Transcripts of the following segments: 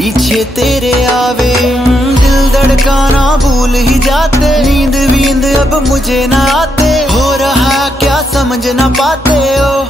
पीछे तेरे आवे। दिल धड़काना भूल ही जाते। नींद वींद अब मुझे ना आते। हो रहा क्या समझ ना पाते ओ।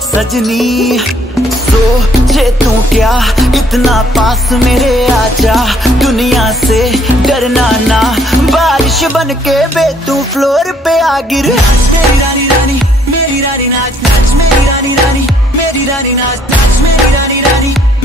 सजनी, सोचे तू क्या? इतना पास मेरे आजा। दुनिया से डरना ना। बारिश बन के बे तू फ्लोर पे आ गिर। मेरी रानी रानी, मेरी रानी नाच नाच। मेरी रानी रानी, मेरी रानी नाच।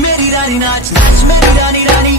मेरी रानी नाच नाच मेरी रानी रानी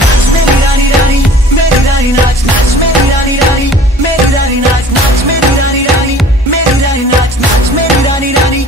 नाच मेरी रानी रानी मेरी रानी नाच नाच मेरी रानी रानी मेरी रानी नाच नाच मेरी रानी रानी मेरी रानी नाच नाच मेरी रानी रानी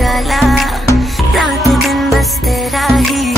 डाला रात दिन बस तेरा ही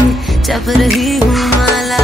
जब रही हूँ माला।